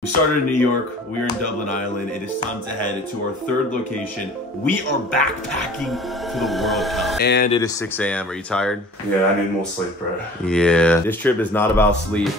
We started in New York, we're in Dublin, Ireland. It is time to head to our third location. We are backpacking to the World Cup. And it is 6 a.m. Are you tired? Yeah, I need more sleep, bro. Yeah. This trip is not about sleep.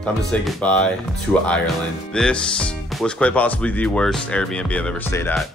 Time to say goodbye to Ireland. This was quite possibly the worst Airbnb I've ever stayed at.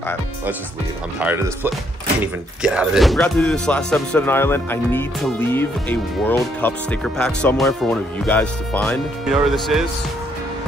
I, let's just leave. I'm tired of this place. Can't even get out of it. Forgot to do this last episode in Ireland. I need to leave a World Cup sticker pack somewhere for one of you guys to find. You know where this is?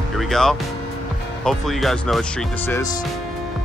Here we go. Hopefully you guys know what street this is.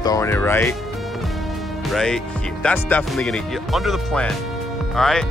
Throwing it right, right here. That's definitely gonna, get under the plan, all right?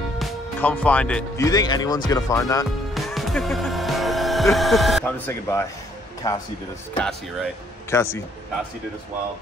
Come find it. Do you think anyone's gonna find that? Time to say goodbye. Cassie did us, Cassie, right? Cassie. Cassie did us well.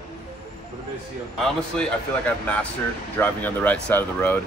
Honestly, I feel like I've mastered driving on the right side of the road,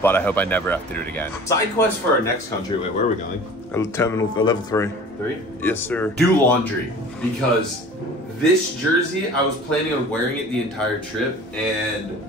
but I hope I never have to do it again. Side quest for our next country. Wait, where are we going? Terminal level three. Three? Yes, sir. do laundry because this jersey I was planning on wearing it the entire trip and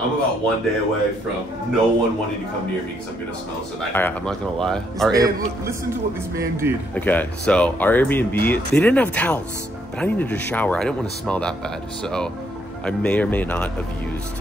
I'm about one day away from no one wanting to come near me because I'm gonna smell so bad. I'm not gonna lie. Our Air- Man, li- listen to what this man did. okay, so our Airbnb they didn't have towels, but I needed to shower. I didn't want to smell that bad, so I may or may not have used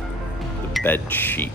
the bed sheet.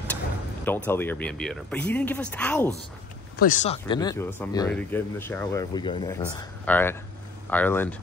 Don't tell the Airbnb owner, but he didn't give us towels. The place sucked, didn't it? I'm Yeah. ready to get in the shower if we go next. All right, Ireland.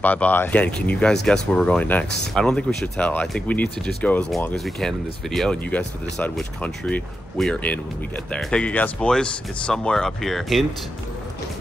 Bye bye. Again, can you guys guess where we're going next? I don't think we should tell. I think we need to just go as long as we can in this video, and you guys have to decide which country we are in when we get there. Take a guess, boys. It's somewhere up here. Hint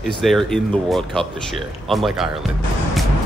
is they are in the World Cup this year, unlike Ireland.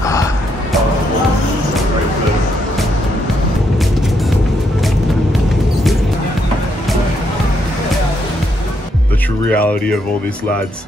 Ah. True reality of all these lads.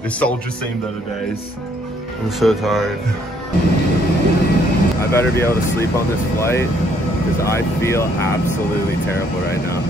This soldier seemed the other days. I'm so tired. I better be able to sleep on this flight because I feel absolutely terrible right now.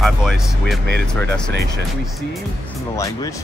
Hi boys, we have made it to our destination. Can we see from the language?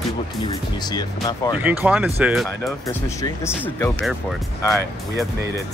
Can you, can you see it from that far? You can kind of see it. kind of Christmas tree. This is a dope airport. All right, we have made it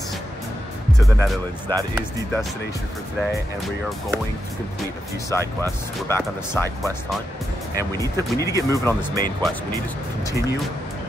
to the Netherlands. That is the destination for today, and we are going to complete a few side quests. We're back on the side quest hunt, and we need to we need to get moving on this main quest. We need to continue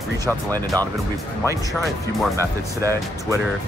reach out to Landon Donovan. We might try a few more methods today. Twitter.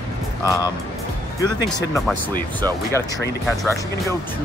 Um, a few other things hidden up my sleeve. So we got a train to catch. We're actually gonna go to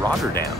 Rotterdam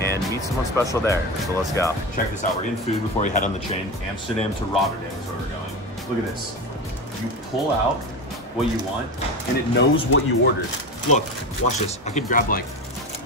and meet someone special there. So let's go. Check this out. We're in food before we head on the train. Amsterdam to Rotterdam is where we're going. Look at this. You pull out what you want and it knows what you ordered. Look, watch this. I could grab like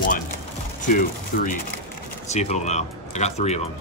one, two, three. See if it'll know. I got three of them.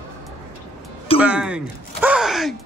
Bang! Bang!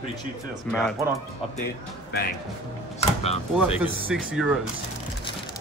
Pretty cheap too. It's mad. Hold on. Update. Bang. Six pound. All that Take for it. six euros.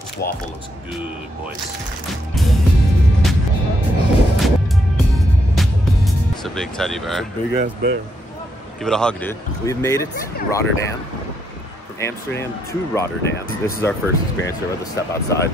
This waffle looks good, boys. It's a big teddy bear. A Big ass bear. Give it a hug, dude. We've made it to Rotterdam. From Amsterdam to Rotterdam. This is our first experience. We're about to step outside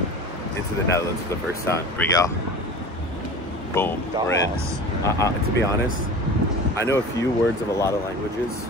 into the Netherlands for the first time. Here we go. Boom. We're in. Uh, uh, to be honest, I know a few words of a lot of languages.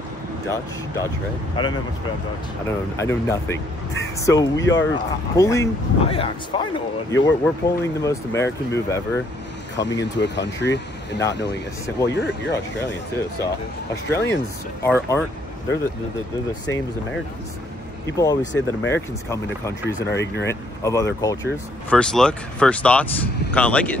Dutch, Dutch, right? I don't know much about Dutch. I don't know. I know nothing. so we are pulling. Ajax, final. Yeah, we're, we're pulling the most American move ever, coming into a country and not knowing a sim- well. You're you're Australian too, so Australians are aren't they're the, they're the they're the same as Americans. People always say that Americans come into countries and are ignorant of other cultures. First look, first thoughts, kind of like it.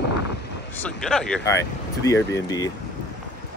It's looking good out here. All right, to the Airbnb,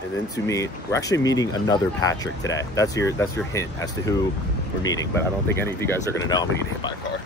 and then to meet. We're actually meeting another Patrick today. That's your that's your hint as to who we're meeting. But I don't think any of you guys are gonna know. I'm gonna get hit by a car.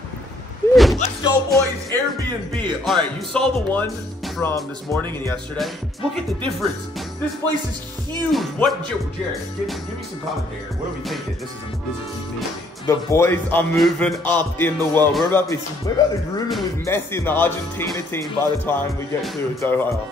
Let's go, boys. Airbnb. All right, you saw the one from this morning and yesterday. Look at the difference. This place is huge. What, Jarrad? Give, give me some commentary. What are we thinking? This is this is amazing. The boys are moving up in the world. We're about to be, we're about to be rooming with Messi in the Argentina team by the time we get to Doha.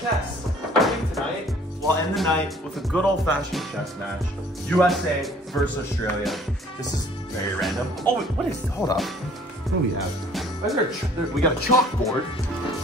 Chess. I think tonight we'll end the night with a good old-fashioned chess match. USA versus Australia. This is very random. Oh, wait, what is? Hold up. What do we have? There's our ch- there- we got a chalkboard.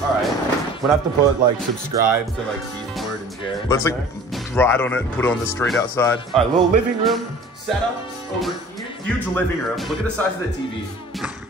All right. We're gonna have to put like subscribe to like Keithword and Jarrad. Let's like there. ride on it and put it on the street outside. All right, little living room setup over here. Huge living room. Look at the size of that TV.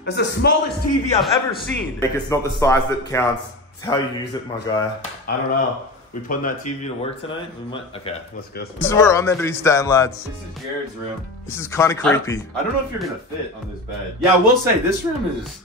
That's the smallest TV I've ever seen. Like it's not the size that counts, It's how you use it, my guy. I don't know. We putting that TV to work tonight? We might. Okay, let's go. This is where I'm meant to be staying, lads. This is Jarrad's room. This is kind of creepy. I don't know if you're gonna fit on this bed. Yeah, I will say this room is,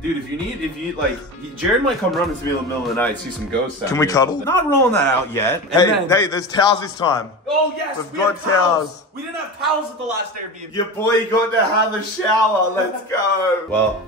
dude. If you need, if you like, Jarrad might come running to me in the middle of the night, see some ghosts. out Can we here. cuddle? Not rolling that out yet. Hey, then- hey, there's towels this time. Oh yes, We've we got towels. towels. We didn't have towels at the last Airbnb. Your boy got to have a shower. Let's go. Well,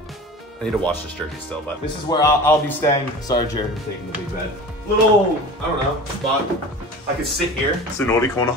I need to wash this jersey still, but this is where I'll, I'll be staying. Sorry, Jarrad, for taking the big bed. Little, I don't know, spot. I could sit here. It's a naughty corner.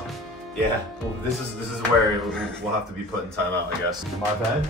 Yeah. Well, this is this is where we'll, have to be putting time out, I guess. My bed.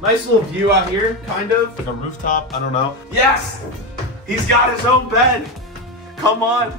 Nice little view out here, kind of. Like a rooftop. I don't know. Yes, he's got his own bed. Come on,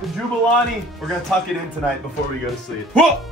the Jabulani. We're gonna tuck it in tonight before we go to sleep. Whoa.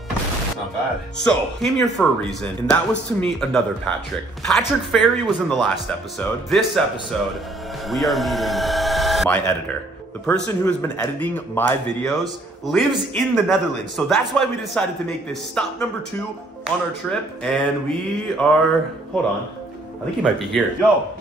Not bad. So, came here for a reason, and that was to meet another Patrick. Patrick Ferry was in the last episode. This episode, we are meeting my editor. The person who has been editing my videos lives in the Netherlands. So that's why we decided to make this stop number two on our trip. And we are, hold on. I think he might be here. Yo.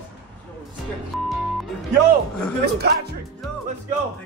Yo, it's Patrick. Yo, let's go.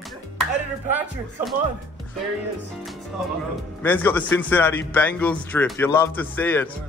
Editor Patrick, come on. There he is. Man's got the Cincinnati Bengals drip. You love to see it.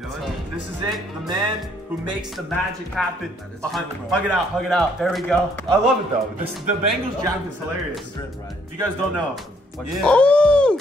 Doing? This is it. The man who makes the magic happen. Behind, hug it out, hug it out. There we go. I love it though. This, the Bengals oh, jacket is hilarious. If you guys don't know, yeah. Oh!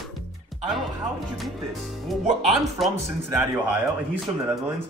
I don't. How did you get this? Well, I'm from Cincinnati, Ohio, and he's from the Netherlands,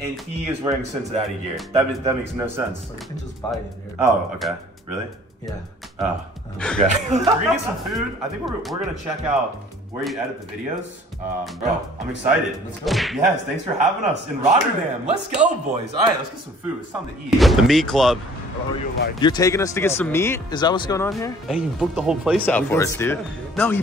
and he is wearing Cincinnati gear. That that makes no sense. You can just buy it here. Oh, okay. Really? Yeah. Oh, uh-huh. okay. we're gonna get some food. I think we're, we're gonna check out where you edit the videos. Um, bro, I'm excited. Let's go. Yes, thanks for having us in Rotterdam. Let's go, boys. All right, let's get some food. It's time to eat. The meat club. Oh, you're like. You're taking us to get some meat? Is that what's going on here? Hey, you booked the whole place out for us, dude. No, he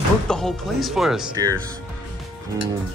booked the whole place for us. Cheers. Boom.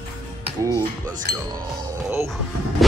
Boom. Let's go.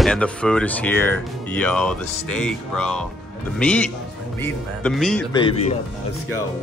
And the food is here. Yo, the steak, bro. The meat. Meat, man. The meat, baby. Let's go.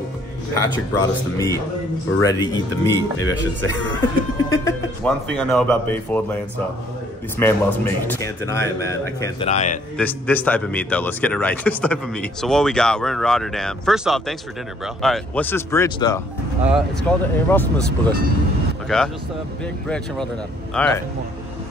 Patrick brought us the meat. We're ready to eat the meat. Maybe I should say. One thing I know about B Ford Lancer, this man loves meat. Can't deny it, man. I can't deny it. This this type of meat, though. Let's get it right. This type of meat. So what we got? We're in Rotterdam. First off, thanks for dinner, bro. All right, what's this bridge, though? Uh, it's called the Erasmusbrug. Okay. Just a big bridge in Rotterdam. All right.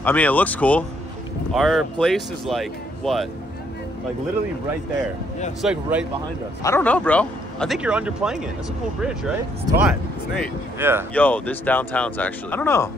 I mean, it looks cool. Our place is like what? Like literally right there. Yeah. It's like right behind us. I don't know, bro. I think you're underplaying it. It's a cool bridge, right? It's tight. It's neat. Yeah. Yo, this downtown's actually. I don't know.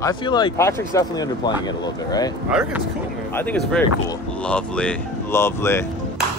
I feel like Patrick's definitely underplaying it a little bit, right? I reckon it's cool, man. I think it's very cool. Lovely, lovely.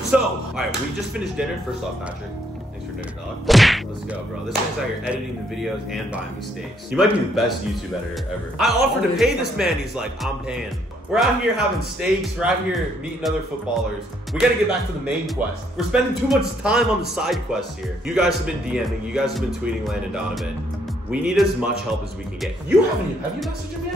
So, all right, we just finished dinner. First off, Patrick, thanks for dinner, dog. Let's go, bro. This man's out here editing the videos and buying me steaks. You might be the best YouTube editor ever. I offered to pay this man. He's like, I'm paying. We're out here having steaks. We're out here meeting other footballers. We got to get back to the main quest. We're spending too much time on the side quests here. You guys have been DMing. You guys have been tweeting Landon Donovan. We need as much help as we can get. You haven't. Have you messaged him yet?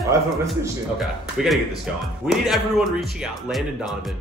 I haven't messaged him. Okay, we gotta get this going. We need everyone reaching out. Landon Donovan.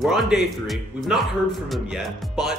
We're on day three. We've not heard from him yet, but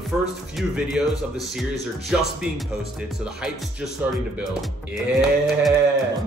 the first few videos of the series are just being posted, so the hype's just starting to build. Yeah.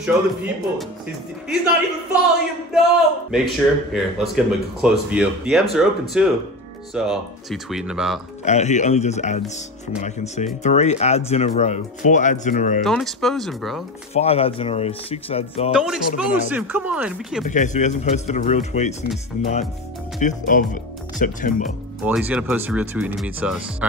Show the people. He's, he's not even following him. No. Make sure. Here, let's get him a close view. DMs are open too. So, what's he tweeting about? Uh, he only does ads, from what I can see. Three ads in a row. Four ads in a row. Don't expose him, bro. Five ads in a row. Six ads. Oh, Don't sort of an expose him. Come on, we can't. Okay, so he hasn't posted a real tweet since the 9th, 5th of September. Well, he's gonna post a real tweet when he meets us. All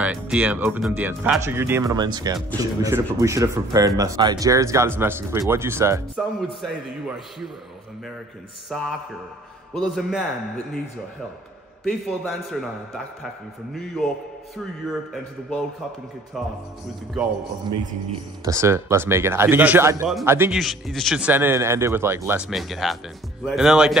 right, DM, open them DMs. Patrick, you're DMing on Instagram. We should have we should have prepared mess. All right, Jarrad's got his message complete. What'd you say? Some would say that you are a hero of American soccer. Well, as a man that needs your help, BFord Lancer and I are backpacking from New York through Europe and to the World Cup in Qatar with the goal of meeting you. That's it. Let's make it. I think you should. I, send? I think you should, you should send it and end it with like "Let's make it happen," Let's and then like the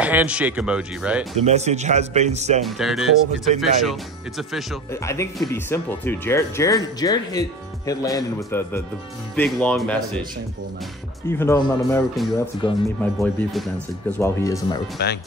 it- handshake emoji, right? The message has been sent. There it The is. call has It's been official. made. It's official. I think it could be simple too. Jarrad, Jarrad, Jarrad hit hit Landon with the the, the big long message. Simple, man. Even though I'm not American, you have to go and meet my boy Beaver Dancer because while he is American. Bang.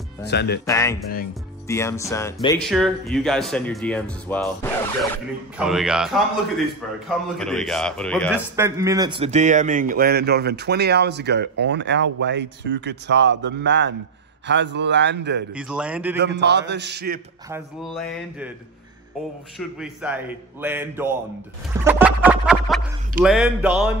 Send it. Bang. Bang. DM sent. Make sure you guys send your DMs as well. Yeah, you need, come, do we got? Come look at this, bro. Come look at this. What do this. we got? What do we We've got? just spent minutes DMing Landon Donovan 20 hours ago on our way to Qatar. The man has landed. He's landed the in Qatar. mothership has landed. Or should we say landoned? Landon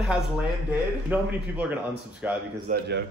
has landed. You know how many people are gonna unsubscribe because of that joke?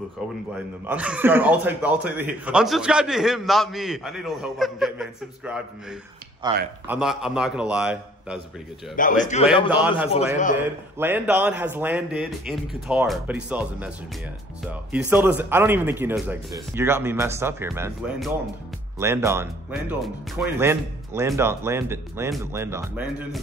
Look, I wouldn't blame them. Unsubscribe. I'll take. I'll take the hit for that. Unsubscribe to him, not me. I need all the help I can get, man. Subscribe to me. All right, I'm not. I'm not gonna lie. That was a pretty good joke. That was good. That was Landon on has spot as well. landed. Landon has landed in Qatar, but he still hasn't messaged me yet. So he still doesn't. I don't even think he knows that exists. You got me messed up here, man. Landoned. Landon. Landoned. Coin. Land. Landon. Land. Land. Landon. Landon has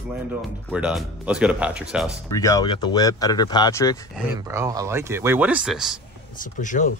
landoned. We're done. Let's go to Patrick's house. Here we go. We got the whip. Editor Patrick. Dang, bro, I like it. Wait, what is this? It's a Peugeot.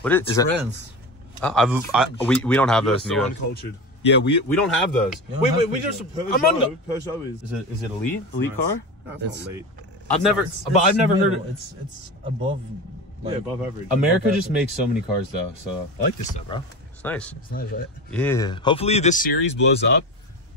What is, is it? Friends. Uh, I've, I, we we don't have those in New York. uncultured. Yeah, we we don't have those. don't Wait, have wait, we Peugeot. just. I'm on the. Peugeot is. Is it is it elite elite car? That's It's- not late. I've never, It's- but I've never middle. heard. It's it's above. Like, Yeah, above average. America above just average. makes so many cars though, so I like this stuff, bro. It's nice. It's nice, right? Yeah. Hopefully this series blows up,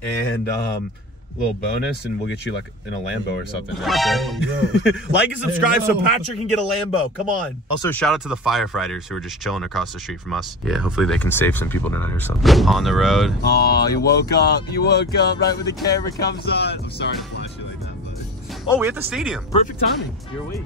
and um, little bonus, and we'll get you like in a Lambo or something. Hey, yo. like and subscribe so. Patrick can get a Lambo. Come on. Also, shout out to the firefighters who are just chilling across the street from us. Yeah, hopefully they can save some people tonight or something. On the road. Oh, you woke up. You woke up right when the camera comes on. I'm sorry to flash you like that, but. Oh, we at the stadium. Perfect timing. You're awake.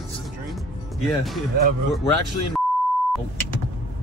It's a dream. Yeah. Yeah, bro. We're, we're actually in. Oh,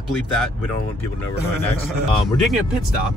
bleep that. We don't want people to know we're going next. um, we're taking a pit stop.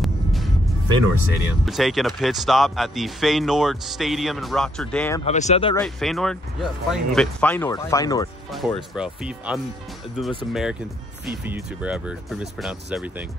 Feyenoord Stadium. We're taking a pit stop at the Feyenoord Stadium in Rotterdam. Have I said that right? Feyenoord? Yeah, fine. Fe- Feyenoord. Feyenoord. Feyenoord. Of course, bro. FIFA, I'm the most American FIFA YouTuber ever who mispronounces everything.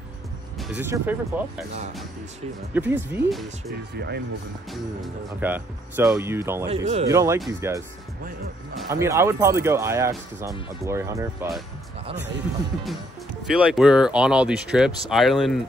Is this your favorite club? Nah, PS3, man. Your PSV? PS3. PSV Eindhoven. Okay. So you don't like Hey, these? yeah. You don't like these guys? Wait, uh, I mean, I would probably go Ajax because I'm a glory hunter, but I don't know. them. I feel like we're on all these trips. Ireland,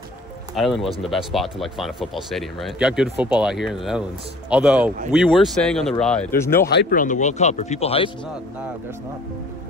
Ireland wasn't the best spot to like find a football stadium, right? Got good football out here in the Netherlands. Although we were saying on the ride, there's no hype around the World Cup. Are people There's hyped? not, nah, there's not.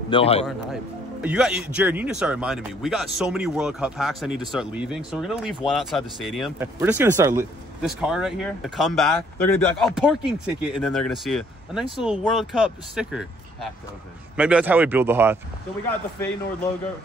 No People hype. aren't hype. You got Jarrad. You need to start reminding me. We got so many World Cup packs. I need to start leaving. So we're gonna leave one outside the stadium. We're just gonna start. Li- this car right here. To come back, they're gonna be like, "Oh, parking ticket," and then they're gonna see a, a nice little World Cup sticker packed open. Maybe that's how we build the hype. So we got the Feyenoord logo.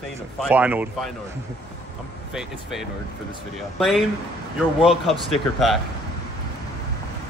Feyenoord. Feyenoord. Feyenoord. I'm Fe- it's Feyenoord for this video. Claim your World Cup sticker pack.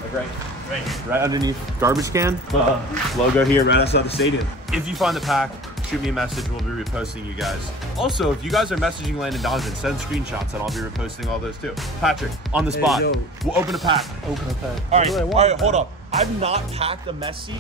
Like right, right, right underneath garbage can. Uh-huh. Uh-huh. Logo here, right outside the stadium. If you find the pack, shoot me a message. We'll be reposting you guys. Also, if you guys are messaging Landon Donovan, send screenshots, and I'll be reposting all those too. Patrick, on the Hey, spot, yo. we'll open a pack. Open a pack. All What right, do I all want, right, hold up. I've not packed a Messi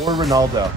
or Ronaldo.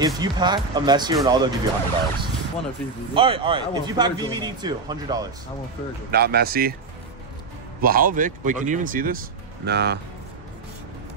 If you pack a Messi or Ronaldo, I'll give you hundred dollars. I want a VVD. All right, all I right. want If you pack Virgil, VVD man. too, hundred dollars. I want Virgil. Not Messi. Vlahovic. Wait, can you even see this? Nah.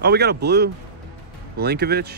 Oh, we got a blue. Milinkovic.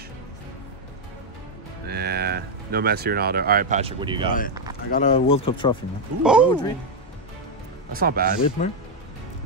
Nah. No Messi Ronaldo. All right, Patrick, what do you got? Alright, I got a World Cup trophy, man. Oh, that's not bad. Whitmer,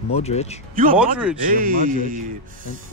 Modric, You got Modric. Hey. and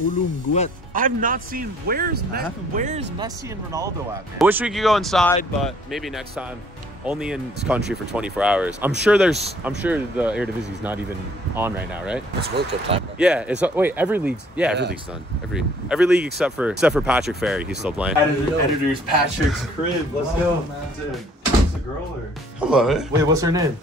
Ulum I've not seen. Where's Me- Where's Messi and Ronaldo at, man? I wish we could go inside, but maybe next time. Only in this country for 24 hours. I'm sure there's. I'm sure the air Eredivisie is not even on right now, right? It's World Cup time. Yeah. It's wait. Every league's. Yeah, every league's done. Every every league except for except for Patrick Ferry. He's still playing. Yo. Editor's Patrick's crib. Let's Welcome, man. It's a girl or? Hello. Wait, what's her name?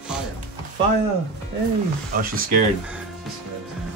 Fire. Fire. Hey. Oh, she's scared.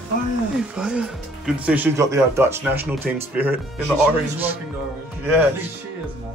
Fire. Hey, Fire. Good to see she's got the uh, Dutch national team spirit in the orange. She's working the orange. Yeah. I think she is, man.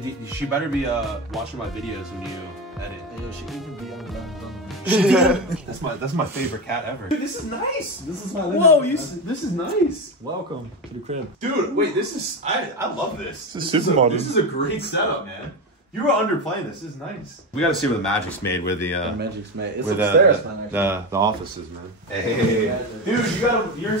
She better be uh watching my videos when you edit. Yeah, she even be on London. That's my that's my favorite cat ever. Dude, this is nice. This is my Whoa, limit, you, man. s- this is nice. Welcome to the crib. Dude, wait, this is I I love this. This is this super a, modern. This is a great setup, man. You were underplaying this. This is nice. We got to see where the magic's made with the uh the Magic's made. It's with the upstairs, the, man. Actually. the, the offices, man. Hey. Dude, you got your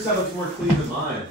setup's more clean than mine.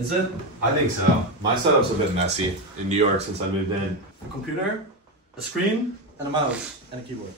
Is it? I think so. My setup's a bit messy in New York since I moved in. A computer, a screen, and a mouse, and a keyboard.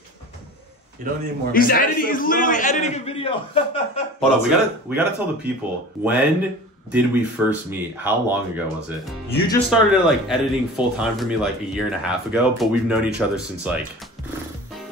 You don't need more. He's man. editing. He's literally editing a video. Hold on, we gotta we gotta tell the people when did we first meet? How long ago was it? You just started like editing full time for me like a year and a half ago, but we've known each other since like.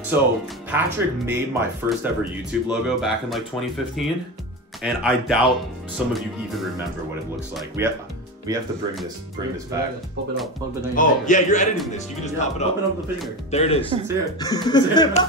So Patrick made my first ever YouTube logo back in like 2015, and I doubt some of you even remember what it looks like. We have we have to bring this bring this back. Pop it up. Pop it on your Oh finger. yeah, you're editing this. You can just Yeah, pop it up. Pop it up. up the finger. There it is. It's here. It's here.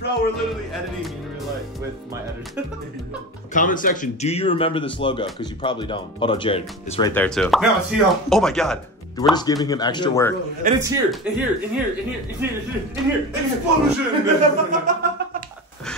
Bro, we're literally editing in real life with my editor. Comment section, do you remember this logo? Because you probably don't. Hold on, Jarrad. It's right there too. Now I see how. Oh my god. We're just giving him extra work. And it's here, and here, and here, and here, and here, and here, and here. Explosion!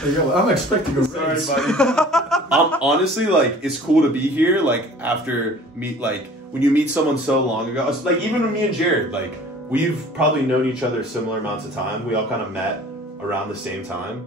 I'm expecting a Sorry, buddy. um, honestly, like, it's cool to be here, like, after meet, like, when you meet someone so long ago. Like, even with me and Jarrad, like, we've probably known each other similar amounts of time. We all kind of met around the same time.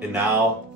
And now,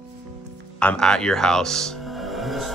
I'm at your house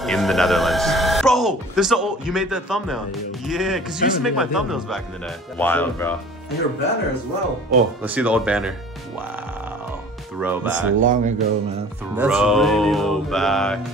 in the Netherlands. Bro, this is the old, you made that thumbnail. Yeah, because you used to make my thumbnails back in the day. Wild, bro. And your banner as well. Oh, let's see the old banner. Wow. That's long ago, man. That's really Throwback.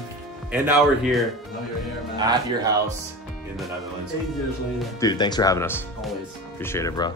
And now we're here Now you're here, man. at your house in the Netherlands. Eight years later. Dude, thanks for having us. Always. Appreciate it, bro.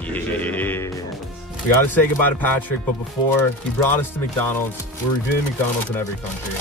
Yeah. Always. We gotta say goodbye to Patrick, but before he brought us to McDonald's, we're reviewing McDonald's in every country.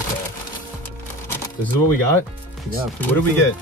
Okay. This is what we got? Yeah. What did we get?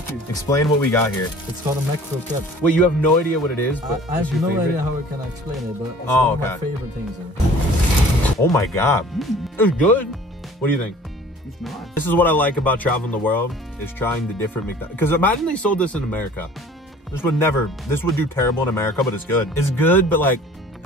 Thank you. Explain what we got here. It's called a McKroket. Wait, you have no idea what it is, I, but I it's have no favorite? idea how I can explain it, but it's Oh, one of my favorite things. There. Oh my god. Mm. It's good. What do you think? It's not. This is what I like about traveling the world is trying the different McDonald's. Because imagine they sold this in America. This would never. This would do terrible in America, but it's good. It's good, but like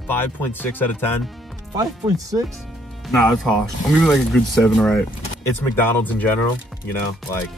5.6 out of 10. Five point six. Nah, it's harsh. I'm giving like a good seven or eight. It's McDonald's in general. You know, like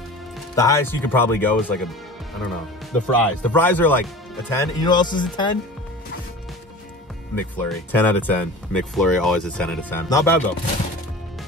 the highest you could probably go is like a, I don't know, the fries. The fries are like a 10. You know what else is a 10? McFlurry. 10 out of 10. McFlurry always a 10 out of 10. Not bad though.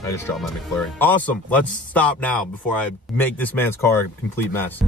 I just dropped my McFlurry. Awesome. Let's stop now before I make this man's car a complete mess.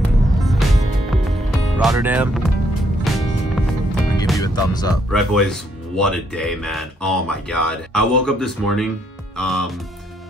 Rotterdam. I'm gonna give you a thumbs up. Right, boys, what a day, man. Oh my God. I woke up this morning. Um,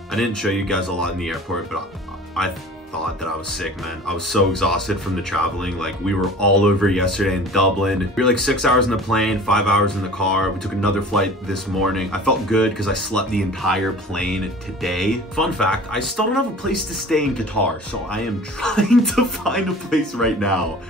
I didn't show you guys a lot in the airport, but I, I thought that I was sick, man. I was so exhausted from the traveling. Like, we were all over yesterday in Dublin. We were like six hours in the plane, five hours in the car. We took another flight this morning. I felt good because I slept the entire plane today. Fun fact, I still don't have a place to stay in Qatar, so I am trying to find a place right now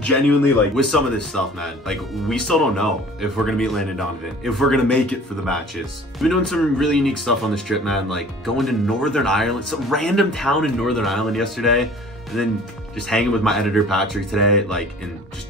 genuinely like with some of this stuff man like we still don't know if we're gonna meet landon donovan if we're gonna make it for the matches. We've been doing some really unique stuff on this trip man like going to northern ireland some random town in northern ireland yesterday and then just hanging with my editor patrick today like in just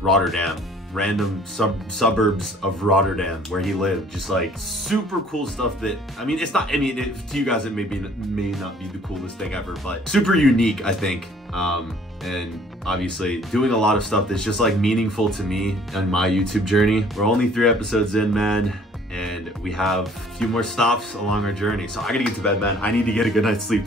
rotterdam random sub suburbs of rotterdam where he lived just like super cool stuff that i mean it's not i mean it, to you guys it may be may not be the coolest thing ever but super unique i think um and obviously doing a lot of stuff that's just like meaningful to me and my YouTube journey. We're only three episodes in, man, and we have a few more stops along our journey. So I gotta get to bed, man. I need to get a good night's sleep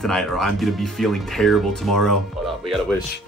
tonight or I'm gonna be feeling terrible tomorrow. Hold on, we gotta wish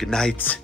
good night.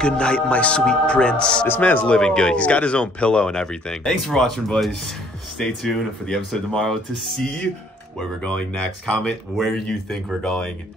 Good night, my sweet prince. This man's living good. He's got his own pillow and everything. Thanks for watching, boys. Stay tuned for the episode tomorrow to see where we're going next. Comment where you think we're going.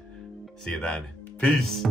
See you then. Peace.